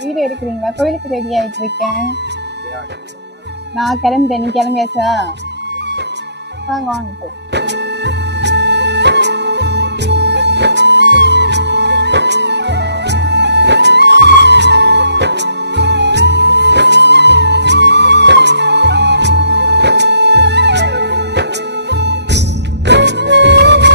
வீடு எடுக்கிறீங்களா? கோயிலுக்கு ரெடி ஆயிட்டு இருக்கேன் நான் கிளம்பிட்டேன் நீ கிளம்பியாச்சா? வாங்க வாங்க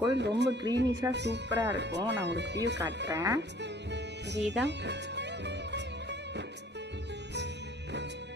கோயில் ரொம்ப க்ரீனிஷாக சூப்பராக இருக்கும். நான் உங்களுக்கு வியூ காட்டுறேன். இதுதான்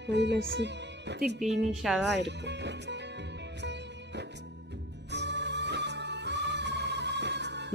கோயிலை சுற்றி க்ரீனிஷாக தான் இருக்கும்.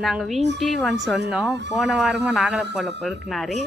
நாங்கள் வீக்லி ஒன்ஸ் வந்தோம். போன வாரமும் நாங்கள போல பொறுக்கினாரு.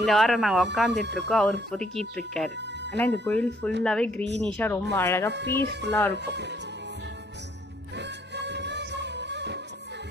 இந்த வாரம் நாங்கள் உக்காந்துட்டு இருக்கோம் அவர் பொறுக்கிட்டு இருக்காரு ஆனால் இந்த கோயில் ஃபுல்லாகவே க்ரீனிஷாக ரொம்ப அழகாக பீஸ்ஃபுல்லாக இருக்கும்.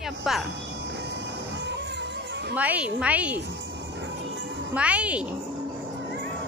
அப்பா. My my my.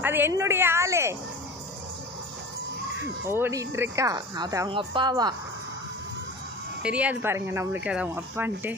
அது என்னுடைய ஆளு. ஓடிட்டு இருக்கா அது அவங்க அப்பாவா? தெரியாது பாருங்க நம்மளுக்கு அது அவங்க அப்பான்ட்டு.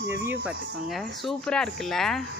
இந்த வியூ பார்த்துக்கோங்க. சூப்பராக இருக்குல்ல?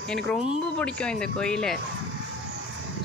எனக்கு ரொம்ப பிடிக்கும் இந்த கோயில்.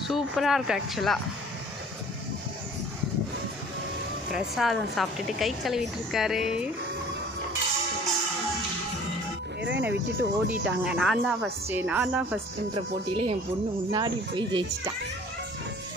சூப்பராக இருக்குது ஆக்சுவலாக பிரசாதம் சாப்பிட்டுட்டு கை கழுவிட்டு இருக்காரு. ஹீரோயினை என்னை விட்டுட்டு ஓடிட்டாங்க. நான் தான் ஃபஸ்ட்டு நான் தான் ஃபஸ்ட்டுன்ற போட்டியில் என் பொண்ணு முன்னாடி போய் ஜெயிச்சிட்டான்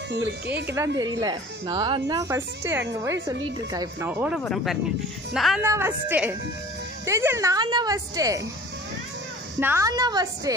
உங்களுக்கு கேட்க தான் தெரியல. நான் தான் ஃபஸ்ட்டு அங்கே போய் சொல்லிகிட்டு இருக்கா. இப்போ நான் ஓட போகிறேன் பாருங்க. நான் தான் ஃபஸ்ட்டு தேஜல் நான் தான் ஃபஸ்ட்டு நான் தான் ஃபஸ்ட்டு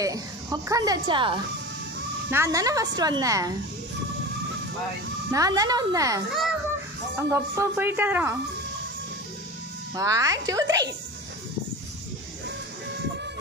உட்காந்தாச்சா நான் தானே ஃபஸ்ட்டு வந்தேன். நான் தானே வந்தேன். அவங்க அப்பா போயிட்டாராம் ஒன் டூ த்ரீ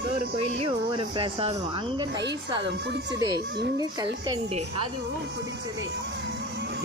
ஒவ்வொரு கோயில்லையும் ஒவ்வொரு பிரசாதம். அங்கே தயிர் சாதம் பிடிச்சது இங்கே கல்கண்டு. அதுவும் பிடிச்சது.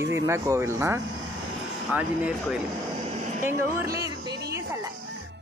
இது என்ன கோவில்னா? ஆஞ்சநேயர் கோயில். எங்கள் ஊர்லேயே இது பெரிய சிலை.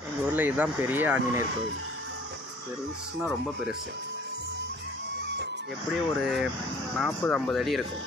எங்கள் ஊரில் இதுதான் பெரிய ஆஞ்சநேயர் கோவில். பெருசுனா ரொம்ப பெருசு. எப்படியும் ஒரு நாற்பது ஐம்பது அடி இருக்கும்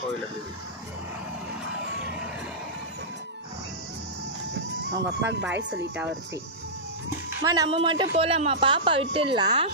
கோவிலுக்கு. அவங்க அப்பாவுக்கு பாய் சொல்லிட்டா ஒருத்தி அம்மா நம்ம மட்டும் போகலாம்மா பாப்பா விட்டுடலாம்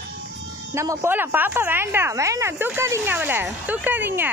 நம்ம போகலாம் பாப்பா வேண்டாம். வேண்டாம் தூக்காதீங்க அவளை. தூக்காதீங்க.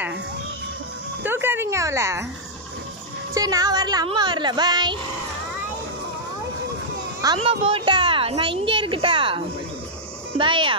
தூக்காதீங்க அவளை. சரி நான் வரல. அம்மா வரல. பாய் அம்மா போட்டா. நான் இங்கே இருக்கட்டா. பாயா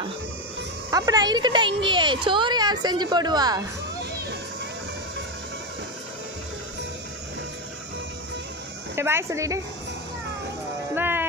அப்போ நான் இருக்கட்டா இங்கேயே. சோறு யார் செஞ்சு போடுவா? பாய் சொல்லிடு.